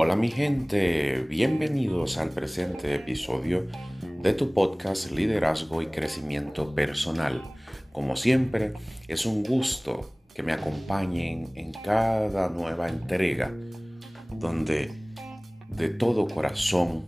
Hola mi gente, bienvenidos al presente episodio de tu podcast Liderazgo y Crecimiento Personal. Como siempre, es un gusto que me acompañen en cada nueva entrega donde de todo corazón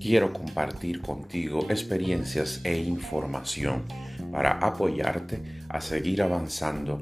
quiero compartir contigo experiencias e información para apoyarte a seguir avanzando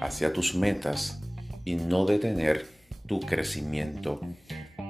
hacia tus metas y no detener tu crecimiento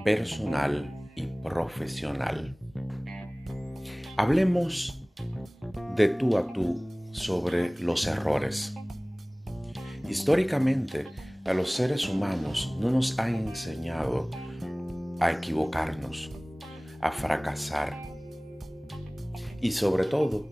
personal y profesional. Hablemos de tú a tú sobre los errores. Históricamente, a los seres humanos no nos han enseñado a equivocarnos, a fracasar y sobre todo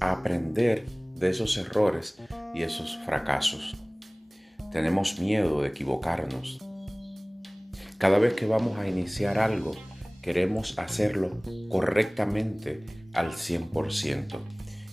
a aprender de esos errores y esos fracasos. Tenemos miedo de equivocarnos. Cada vez que vamos a iniciar algo, queremos hacerlo correctamente al 100%.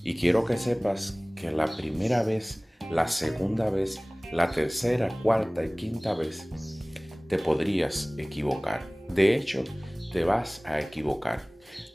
Y quiero que sepas que la primera vez, la segunda vez, la tercera, cuarta y quinta vez, te podrías equivocar. De hecho, te vas a equivocar.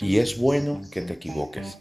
Y es bueno que te equivoques.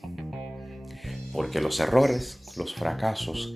Porque los errores, los fracasos,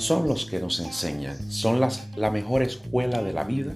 son los que nos enseñan, son las, la mejor escuela de la vida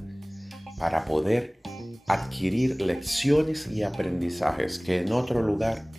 para poder adquirir lecciones y aprendizajes que en otro lugar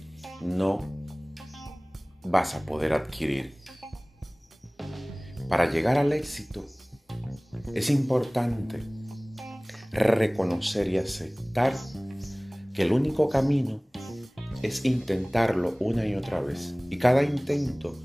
no vas a poder adquirir. Para llegar al éxito es importante reconocer y aceptar que el único camino es intentarlo una y otra vez. Y cada intento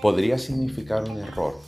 podría significar un error,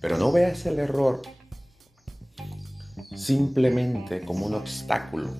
pero no veas el error simplemente como un obstáculo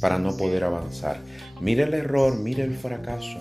para no poder avanzar. Mire el error, mire el fracaso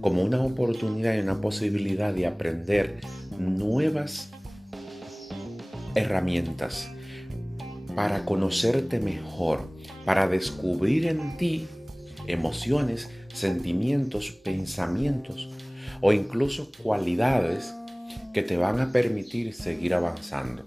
como una oportunidad y una posibilidad de aprender nuevas herramientas para conocerte mejor, para descubrir en ti emociones, sentimientos, pensamientos o incluso cualidades que te van a permitir seguir avanzando.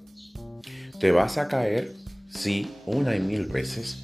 Te vas a caer, sí, una y mil veces,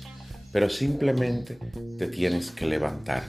pero simplemente te tienes que levantar.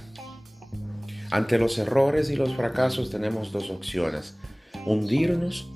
Ante los errores y los fracasos tenemos dos opciones, hundirnos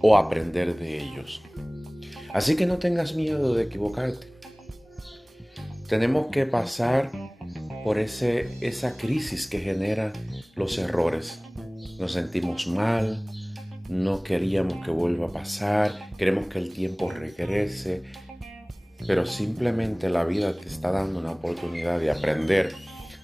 o aprender de ellos. Así que no tengas miedo de equivocarte. Tenemos que pasar por ese, esa crisis que genera los errores. Nos sentimos mal, no queríamos que vuelva a pasar, queremos que el tiempo regrese, pero simplemente la vida te está dando una oportunidad de aprender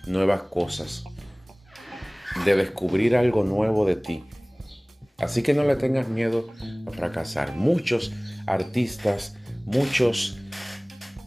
nuevas cosas, de descubrir algo nuevo de ti. Así que no le tengas miedo a fracasar. Muchos artistas, muchos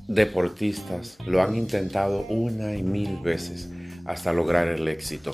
deportistas lo han intentado una y mil veces hasta lograr el éxito.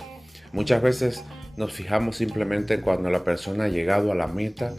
Muchas veces nos fijamos simplemente cuando la persona ha llegado a la meta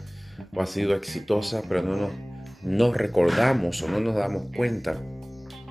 o ha sido exitosa, pero no nos, recordamos o no nos damos cuenta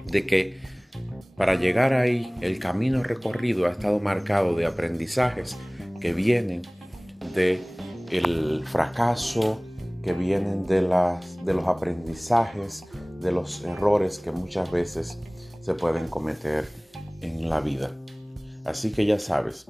de que para llegar ahí el camino recorrido ha estado marcado de aprendizajes que vienen de el fracaso, que vienen de, las, de los aprendizajes de los errores que muchas veces se pueden cometer en la vida. Así que ya sabes,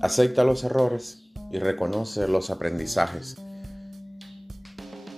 acepta los errores y reconoce los aprendizajes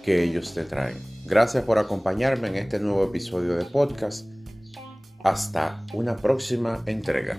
que ellos te traen. Gracias por acompañarme en este nuevo episodio de podcast. Hasta una próxima entrega.